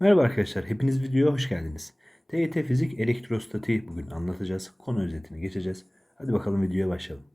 Merhaba arkadaşlar, hepiniz videoya hoş geldiniz. TYT Fizik Elektrostatiği bugün anlatacağız. Konu özetini geçeceğiz. Hadi bakalım videoya başlayalım.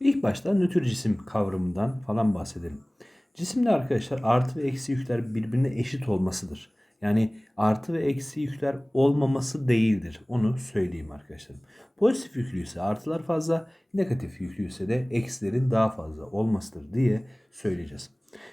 İlk başta nötr cisim kavramından falan bahsedelim. Cisimde arkadaşlar artı ve eksi yükler birbirine eşit olmasıdır. Yani artı ve eksi yükler olmaması değildir. Onu söyleyeyim arkadaşlarım. Pozitif yüklüyse artılar fazla, negatif yüklüyse de eksilerin daha fazla olmasıdır diye söyleyeceğiz.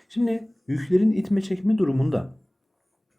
Şimdi yüklerin itme çekme durumunda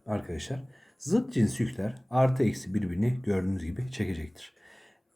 arkadaşlar zıt cins yükler artı eksi birbirini gördüğünüz gibi çekecektir.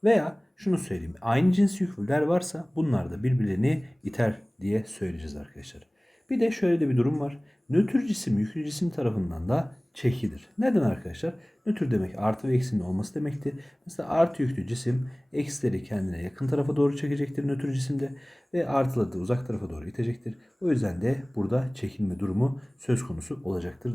Veya şunu söyleyeyim. Aynı cins yükler varsa bunlar da birbirlerini iter diye söyleyeceğiz arkadaşlar. Bir de şöyle de bir durum var. Nötr cisim yüklü cisim tarafından da çekilir. Neden arkadaşlar? Nötr demek artı ve eksinin olması demekti. Mesela artı yüklü cisim eksileri kendine yakın tarafa doğru çekecektir nötr cisimde ve artıları da uzak tarafa doğru itecektir. O yüzden de burada çekilme durumu söz konusu olacaktır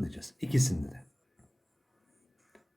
diyeceğiz. İkisinde de.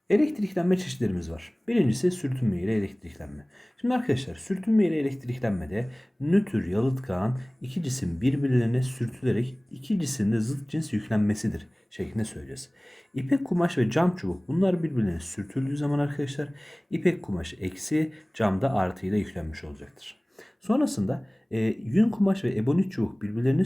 Elektriklenme çeşitlerimiz var. Birincisi sürtünme ile elektriklenme. Şimdi arkadaşlar sürtünme ile elektriklenmede nötr yalıtkan iki cisim birbirlerine sürtülerek iki cisimde zıt cins yüklenmesidir şeklinde söyleyeceğiz. İpek kumaş ve cam çubuk bunlar birbirlerine sürtüldüğü zaman arkadaşlar ipek kumaş eksi camda artı ile yüklenmiş olacaktır. Sonrasında e, yün kumaş ve ebonit çubuk birbirlerine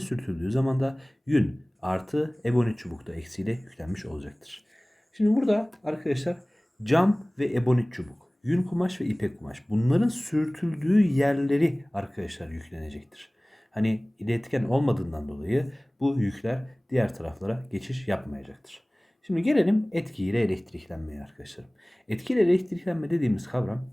sürtüldüğü zaman da yün artı ebonit çubuk da eksiyle yüklenmiş olacaktır. Şimdi burada arkadaşlar cam ve ebonit çubuk, yün kumaş ve ipek kumaş bunların sürtüldüğü yerleri arkadaşlar yüklenecektir. Hani iletken olmadığından dolayı bu yükler diğer taraflara geçiş yapmayacaktır. Şimdi gelelim etkiyle elektriklenmeye arkadaşlarım. Etkiyle elektriklenme dediğimiz kavram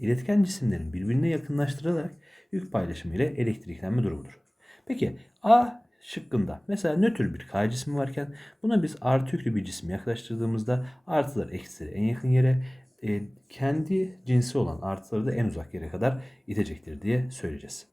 iletken cisimlerin birbirine yakınlaştırılarak yük paylaşımı ile elektriklenme durumudur. Peki A şıkkında mesela nötr bir K cismi varken buna biz artı yüklü bir cisim yaklaştırdığımızda artılar eksileri en yakın yere e, kendi cinsi olan artıları da en uzak yere kadar itecektir diye söyleyeceğiz.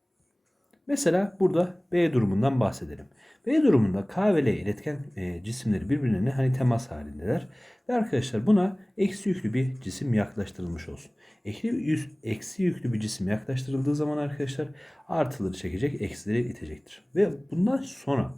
Mesela burada B durumundan bahsedelim. B durumunda K ve L iletken e, cisimleri birbirine hani temas halindeler. Ve arkadaşlar buna eksi yüklü bir cisim yaklaştırılmış olsun. Eksi, yüz, eksi yüklü bir cisim yaklaştırıldığı zaman arkadaşlar artıları çekecek, eksileri itecektir. Ve bundan sonra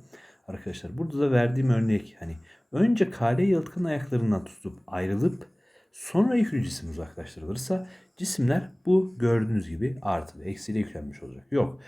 arkadaşlar burada da verdiğim örnek hani önce KL yalıtkan ayaklarından tutup ayrılıp sonra yüklü cisim uzaklaştırılırsa cisimler bu gördüğünüz gibi artı ve eksiyle yüklenmiş olacak. Yok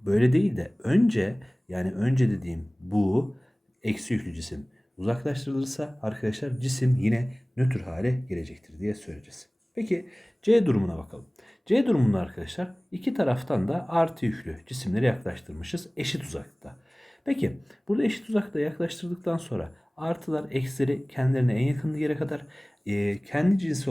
böyle değil de önce yani önce dediğim bu eksi yüklü cisim uzaklaştırılırsa arkadaşlar cisim yine nötr hale gelecektir diye söyleyeceğiz. Peki C durumuna bakalım. C durumunda arkadaşlar iki taraftan da artı yüklü cisimleri yaklaştırmışız eşit uzaklıkta. Peki burada eşit uzakta yaklaştırdıktan sonra artılar eksileri kendilerine en yakın yere kadar e, kendi cinsi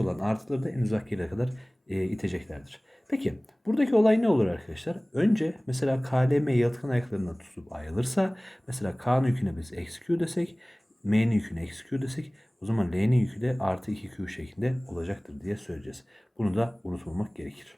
olan artıları da en uzak yere kadar e, iteceklerdir. Peki buradaki olay ne olur arkadaşlar? Önce mesela KLM yalıtkan ayaklarından tutup ayrılırsa mesela K'nın yüküne biz eksi Q desek M'nin yüküne eksi Q desek o zaman L'nin yükü de artı 2Q şeklinde olacaktır diye söyleyeceğiz. Bunu da unutmamak gerekir.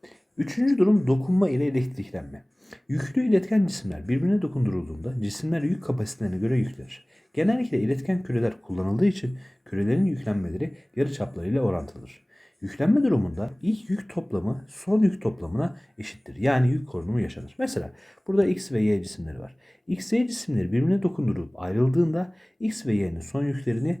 Üçüncü durum dokunma ile elektriklenme. Yüklü iletken cisimler birbirine dokundurulduğunda cisimler yük kapasitelerine göre yüklenir. Genellikle iletken küreler kullanıldığı için kürelerin yüklenmeleri yarıçaplarıyla orantılıdır. Yüklenme durumunda ilk yük toplamı son yük toplamına eşittir. Yani yük korunumu yaşanır. Mesela burada X ve Y cisimleri var. X, Y cisimleri birbirine dokundurulup ayrıldığında X ve Y'nin son yüklerini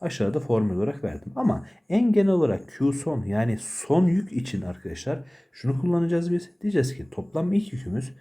aşağıda formül olarak verdim. Ama en genel olarak Q son yani son yük için arkadaşlar şunu kullanacağız biz. Diyeceğiz ki toplam ilk yükümüz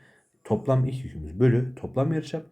toplam ilk yükümüz bölü toplam yarıçap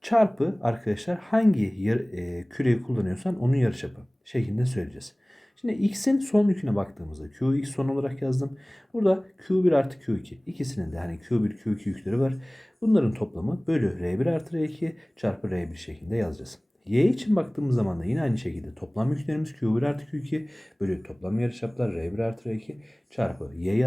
çarpı arkadaşlar hangi yer, e, küreyi kullanıyorsan onun yarıçapı şeklinde söyleyeceğiz. Şimdi x'in son yüküne baktığımızda qx son olarak yazdım. Burada q1 artı q2 ikisinin de hani q1 q2 yükleri var. Bunların toplamı bölü r1 artı r2 çarpı r1 şeklinde yazacağız. Y için baktığımız zaman da yine aynı şekilde toplam yüklerimiz Q1 artı Q2 bölü toplam yarıçaplar R1 artı R2 çarpı Y'yi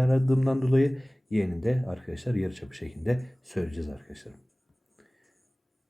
aradığımdan dolayı Y'nin de arkadaşlar yarıçapı şeklinde söyleyeceğiz arkadaşlar.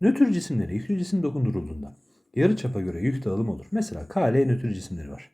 Nötr cisimlere yüklü cisim dokundurulduğunda yarıçapa göre yük dağılım olur. Mesela KL nötr cisimleri var.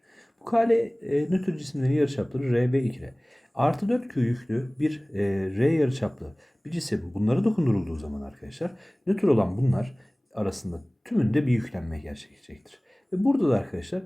KL e, nötr cisimlerin yarıçapları RB 2R. Artı 4Q yüklü bir e, R yarıçaplı bir cisim bunlara dokundurulduğu zaman arkadaşlar nötr olan bunlar arasında tümünde bir yüklenme gerçekleşecektir. Ve burada da arkadaşlar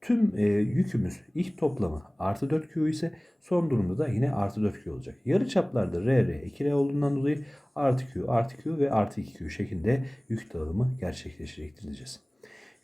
Tüm e, yükümüz ilk toplamı artı 4Q ise son durumda da yine artı 4Q olacak. Yarı çaplarda R, R, 2R olduğundan dolayı artı Q, artı Q ve artı 2Q şeklinde yük dağılımı gerçekleştirecektir diyeceğiz.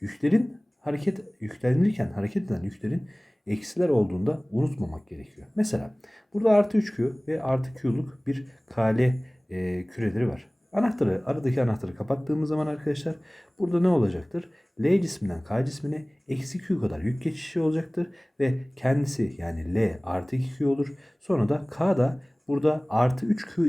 Yüklerin hareket yüklenirken hareket eden yüklerin eksiler olduğunda unutmamak gerekiyor. Mesela burada artı 3Q ve artı Q'luk bir kale e, küreleri var. Anahtarı, aradaki anahtarı kapattığımız zaman arkadaşlar burada ne olacaktır? L cisminden K cismine eksi Q kadar yük geçişi olacaktır ve kendisi yani L artı 2Q olur. Sonra da K da burada artı 3Q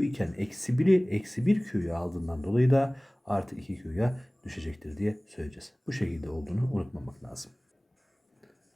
iken eksi 1'i eksi 1Q'yu aldığından dolayı da artı 2Q'ya düşecektir diye söyleyeceğiz. Bu şekilde olduğunu unutmamak lazım.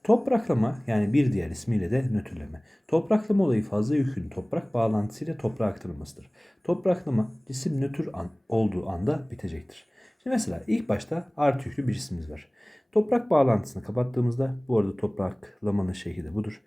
Topraklama yani bir diğer ismiyle de nötrleme. Topraklama olayı fazla yükün toprak bağlantısıyla toprağa aktarılmasıdır. Topraklama cisim nötr an, olduğu anda bitecektir. Şimdi mesela ilk başta artı yüklü bir cismimiz var. Toprak bağlantısını kapattığımızda bu arada topraklamanın şekli de budur.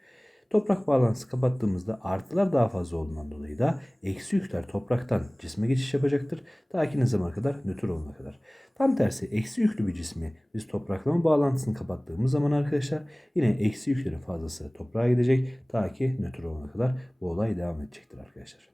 Toprak bağlantısı kapattığımızda artılar daha fazla olduğundan dolayı da eksi yükler topraktan cisme geçiş yapacaktır. Ta ki ne zamana kadar? Nötr olana kadar. Tam tersi eksi yüklü bir cismi biz topraklama bağlantısını kapattığımız zaman arkadaşlar yine eksi yüklerin fazlası toprağa gidecek. Ta ki nötr olana kadar bu olay devam edecektir arkadaşlar.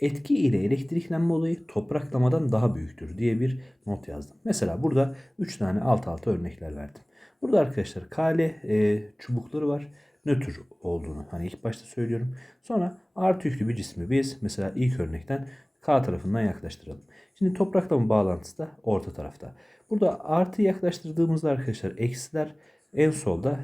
Etki ile elektriklenme olayı topraklamadan daha büyüktür diye bir not yazdım. Mesela burada 3 tane alt alta örnekler verdim. Burada arkadaşlar kale e, çubukları var. Nötr olduğunu hani ilk başta söylüyorum. Sonra artı yüklü bir cismi biz mesela ilk örnekten K tarafından yaklaştıralım. Şimdi topraklama bağlantısı da orta tarafta. Burada artı yaklaştırdığımızda arkadaşlar eksiler en solda,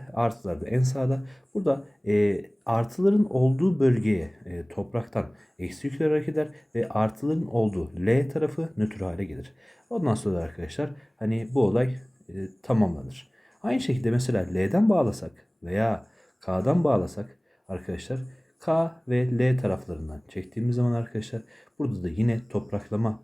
artılar da en sağda. Burada e, artıların olduğu bölgeye e, topraktan eksi yükler hareket eder ve artıların olduğu L tarafı nötr hale gelir. Ondan sonra arkadaşlar hani bu olay e, tamamlanır. Aynı şekilde mesela L'den bağlasak veya K'dan bağlasak arkadaşlar K ve L taraflarından çektiğimiz zaman arkadaşlar burada da yine topraklama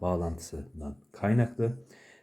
bağlantısından kaynaklı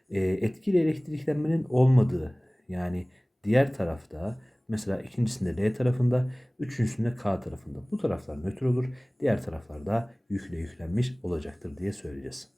e, etkili elektriklenmenin olmadığı yani diğer tarafta mesela ikincisinde L tarafında, üçüncüsünde K tarafında. Bu taraflar nötr olur. Diğer taraflar da yükle yüklenmiş olacaktır diye söyleyeceğiz.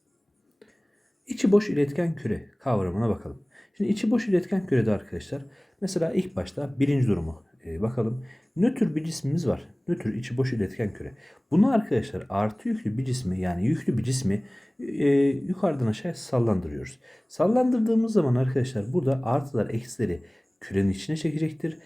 İçi boş iletken küre kavramına bakalım. Şimdi içi boş iletken kürede arkadaşlar mesela ilk başta birinci durumu e, bakalım. Nötr bir cismimiz var. Nötr içi boş iletken küre. Bunu arkadaşlar artı yüklü bir cismi yani yüklü bir cismi e, yukarıdan aşağıya sallandırıyoruz. Sallandırdığımız zaman arkadaşlar burada artılar eksileri kürenin içine çekecektir.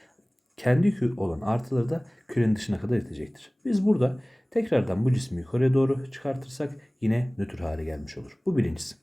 Kendi yükü olan artıları da kürenin dışına kadar itecektir. Biz burada tekrardan bu cismi yukarıya doğru çıkartırsak yine nötr hale gelmiş olur. Bu birincisi.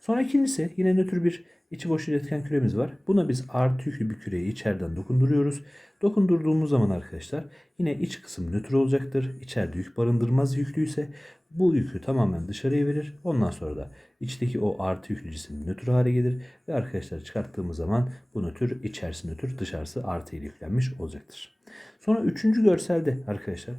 Sonra ikincisi yine nötr bir içi boş iletken küremiz var. Buna biz artı yüklü bir küreyi içeriden dokunduruyoruz. Dokundurduğumuz zaman arkadaşlar yine iç kısım nötr olacaktır. İçeride yük barındırmaz yüklüyse bu yükü tamamen dışarıya verir. Ondan sonra da içteki o artı yüklü cisim nötr hale gelir. Ve arkadaşlar çıkarttığımız zaman bu nötr içerisi nötr dışarısı artı ile yüklenmiş olacaktır. Sonra üçüncü görselde arkadaşlar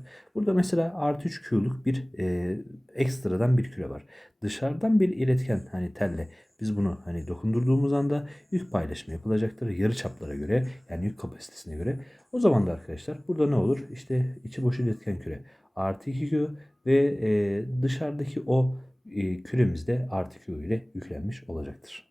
burada mesela artı 3 Q'luk bir e, ekstradan bir küre var. Dışarıdan bir iletken hani telle biz bunu hani dokundurduğumuz anda yük paylaşımı yapılacaktır. Yarı çaplara göre yani yük kapasitesine göre. O zaman da arkadaşlar burada ne olur? İşte içi boş iletken küre artı 2Q ve e, dışarıdaki o e, küremiz de artı Q ile yüklenmiş olacaktır.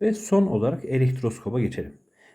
Ve son olarak elektroskopa geçelim.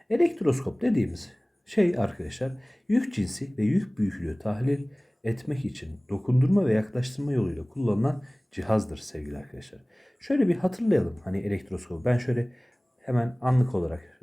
Elektroskop dediğimiz şey arkadaşlar yük cinsi ve yük büyüklüğü tahlil etmek için dokundurma ve yaklaştırma yoluyla kullanılan cihazdır sevgili arkadaşlar. Şöyle bir hatırlayalım hani elektroskopu. Ben şöyle hemen anlık olarak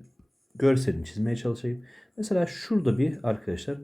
görselini çizmeye çalışayım. Mesela şurada bir arkadaşlar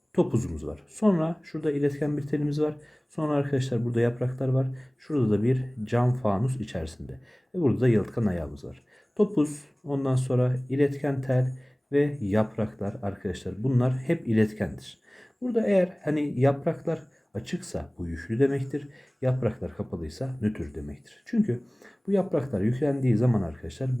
topuzumuz var. Sonra şurada iletken bir telimiz var. Sonra arkadaşlar burada yapraklar var. Şurada da bir cam fanus içerisinde. Ve burada da yalıtkan ayağımız var. Topuz, ondan sonra iletken tel ve yapraklar arkadaşlar bunlar hep iletkendir. Burada eğer hani yapraklar açıksa bu yüklü demektir. Yapraklar kapalıysa nötr demektir. Çünkü bu yapraklar yüklendiği zaman arkadaşlar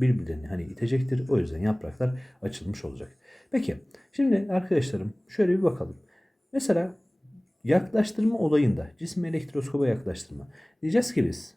birbirlerini hani itecektir. O yüzden yapraklar açılmış olacak. Peki şimdi arkadaşlarım şöyle bir bakalım. Mesela yaklaştırma olayında cismi elektroskoba yaklaştırma. Diyeceğiz ki biz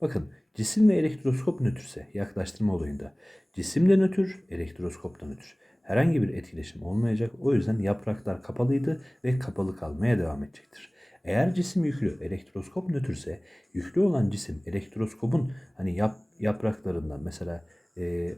bakın cisim ve elektroskop nötrse yaklaştırma olayında cisim de nötr, elektroskop da nötr. Herhangi bir etkileşim olmayacak. O yüzden yapraklar kapalıydı ve kapalı kalmaya devam edecektir. Eğer cisim yüklü, elektroskop nötrse yüklü olan cisim elektroskopun hani yap, yapraklarından mesela e,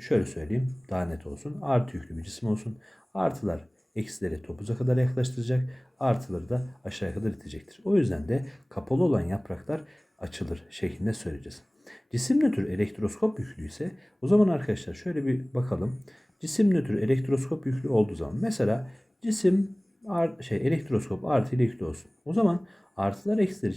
şöyle söyleyeyim daha net olsun. Artı yüklü bir cisim olsun. Artılar eksileri topuza kadar yaklaştıracak. Artıları da aşağıya kadar itecektir. O yüzden de kapalı olan yapraklar açılır şeklinde söyleyeceğiz. Cisim nötr elektroskop yüklü ise o zaman arkadaşlar şöyle bir bakalım. Cisim nötr elektroskop yüklü olduğu zaman mesela cisim ar- şey elektroskop artı ile yüklü olsun. O zaman artılar eksileri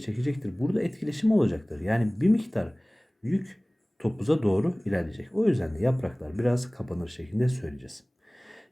çekecektir. Burada etkileşim olacaktır. Yani bir miktar yük topuza doğru ilerleyecek. O yüzden de yapraklar biraz kapanır şeklinde söyleyeceğiz.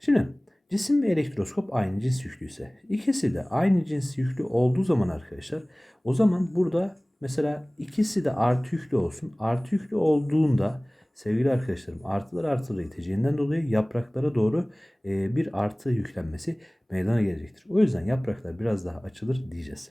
Şimdi cisim ve elektroskop aynı cins yüklüyse ikisi de aynı cins yüklü olduğu zaman arkadaşlar o zaman burada mesela ikisi de artı yüklü olsun. Artı yüklü olduğunda sevgili arkadaşlarım artılar artıları iteceğinden dolayı yapraklara doğru e, bir artı yüklenmesi meydana gelecektir. O yüzden yapraklar biraz daha açılır diyeceğiz.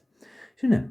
Şimdi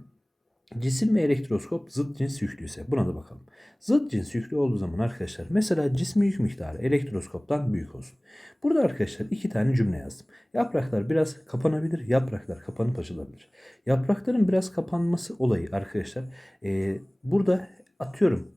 Cisim ve elektroskop zıt cins yüklüyse buna da bakalım. Zıt cins yüklü olduğu zaman arkadaşlar mesela cismi yük miktarı elektroskoptan büyük olsun. Burada arkadaşlar iki tane cümle yazdım. Yapraklar biraz kapanabilir, yapraklar kapanıp açılabilir. Yaprakların biraz kapanması olayı arkadaşlar e, burada atıyorum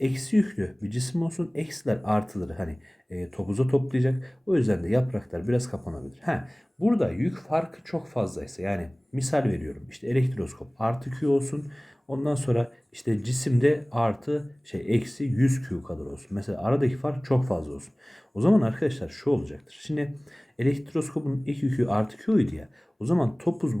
eksi yüklü bir cisim olsun. Eksiler artıları hani e, topuza toplayacak. O yüzden de yapraklar biraz kapanabilir. Ha, burada yük farkı çok fazlaysa yani misal veriyorum işte elektroskop artı Q olsun. Ondan sonra işte cisimde artı şey eksi 100 Q kadar olsun. Mesela aradaki fark çok fazla olsun. O zaman arkadaşlar şu olacaktır. Şimdi elektroskopun 2 Q artı Q idi ya. O zaman topuz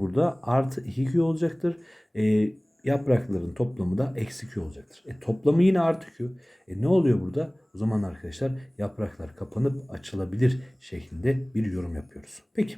burada artı 2 Q olacaktır. Ee, yaprakların toplamı da eksi Q olacaktır. E, toplamı yine artı. E, ne oluyor burada? O zaman arkadaşlar yapraklar kapanıp açılabilir şeklinde bir yorum yapıyoruz. Peki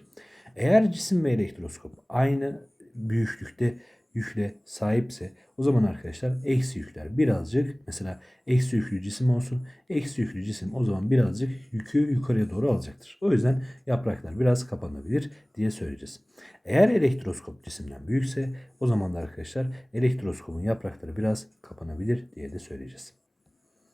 eğer cisim ve elektroskop aynı büyüklükte yükle sahipse o zaman arkadaşlar eksi yükler birazcık mesela eksi yüklü cisim olsun. Eksi yüklü cisim o zaman birazcık yükü yukarıya doğru alacaktır. O yüzden yapraklar biraz kapanabilir diye söyleyeceğiz. Eğer elektroskop cisimden büyükse o zaman da arkadaşlar elektroskopun yaprakları biraz kapanabilir diye de söyleyeceğiz.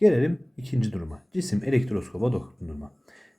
Gelelim ikinci duruma. Cisim elektroskopa dokundurma.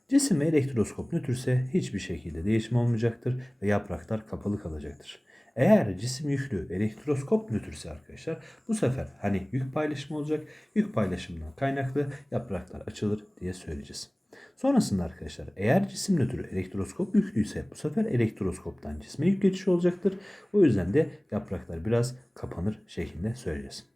Cisim ve elektroskop nötrse hiçbir şekilde değişim olmayacaktır ve yapraklar kapalı kalacaktır. Eğer cisim yüklü elektroskop nötrse arkadaşlar bu sefer hani yük paylaşımı olacak. Yük paylaşımından kaynaklı yapraklar açılır diye söyleyeceğiz. Sonrasında arkadaşlar eğer cisim nötrü elektroskop yüklüyse bu sefer elektroskoptan cisme yük geçişi olacaktır. O yüzden de yapraklar biraz kapanır şeklinde söyleyeceğiz.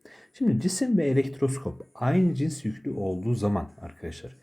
Şimdi cisim ve elektroskop aynı cins yüklü olduğu zaman arkadaşlar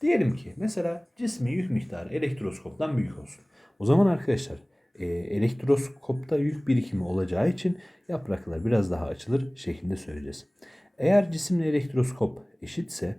diyelim ki mesela cismi yük miktarı elektroskoptan büyük olsun. O zaman arkadaşlar elektroskopta yük birikimi olacağı için yapraklar biraz daha açılır şeklinde söyleyeceğiz. Eğer cisimle elektroskop eşitse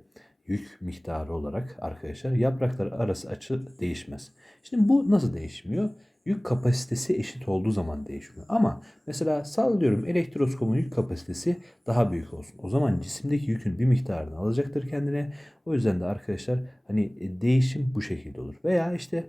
yük miktarı olarak arkadaşlar yapraklar arası açı değişmez. Şimdi bu nasıl değişmiyor? Yük kapasitesi eşit olduğu zaman değişmiyor. Ama mesela sallıyorum elektroskopun yük kapasitesi daha büyük olsun. O zaman cisimdeki yükün bir miktarını alacaktır kendine. O yüzden de arkadaşlar hani e, değişim bu şekilde olur. Veya işte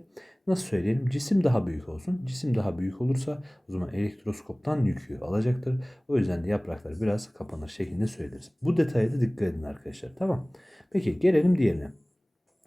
nasıl söyleyelim cisim daha büyük olsun. Cisim daha büyük olursa o zaman elektroskoptan yükü alacaktır. O yüzden de yapraklar biraz kapanır şeklinde söyleriz. Bu detaya da dikkat edin arkadaşlar. Tamam. Peki gelelim diğerine.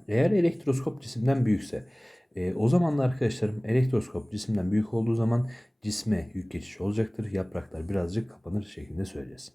Eğer elektroskop cisimden büyükse e, o zaman da arkadaşlarım elektroskop cisimden büyük olduğu zaman cisme yük geçişi olacaktır. Yapraklar birazcık kapanır şeklinde söyleyeceğiz.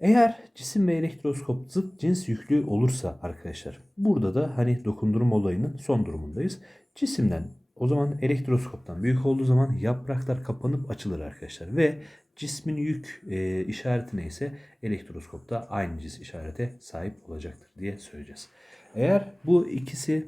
Eğer cisim ve elektroskop zıt cins yüklü olursa arkadaşlar burada da hani dokundurma olayının son durumundayız. Cisimden o zaman elektroskoptan büyük olduğu zaman yapraklar kapanıp açılır arkadaşlar ve cismin yük e, işareti neyse elektroskopta aynı cins işarete sahip olacaktır diye söyleyeceğiz. Eğer bu ikisi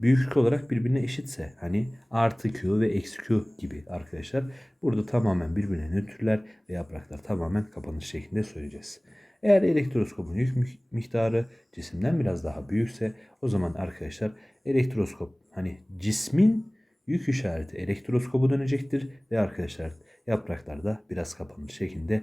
büyüklük olarak birbirine eşitse hani artı Q ve eksi Q gibi arkadaşlar burada tamamen birbirine nötrler ve yapraklar tamamen kapanış şeklinde söyleyeceğiz. Eğer elektroskopun yük miktarı cisimden biraz daha büyükse o zaman arkadaşlar elektroskop hani cismin yük işareti elektroskobu dönecektir ve arkadaşlar yapraklar da biraz kapanır şeklinde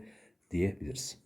diyebiliriz.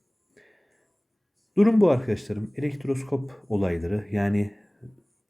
Durum bu arkadaşlarım. Elektroskop olayları yani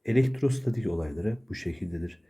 elektrostatik olayları bu şekildedir.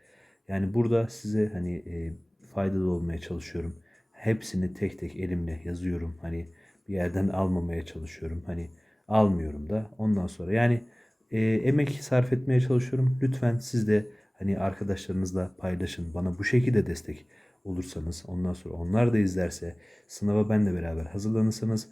Yani burada size hani e, faydalı olmaya çalışıyorum. Hepsini tek tek elimle yazıyorum. Hani bir yerden almamaya çalışıyorum. Hani almıyorum da. Ondan sonra yani e, emek sarf etmeye çalışıyorum. Lütfen siz de hani arkadaşlarınızla paylaşın. Bana bu şekilde destek olursanız ondan sonra onlar da izlerse sınava ben de beraber hazırlanırsanız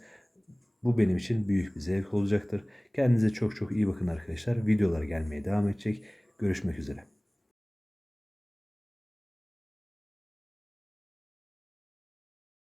Bu benim için büyük bir zevk olacaktır. Kendinize çok çok iyi bakın arkadaşlar. Videolar gelmeye devam edecek. Görüşmek üzere.